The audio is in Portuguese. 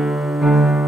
Música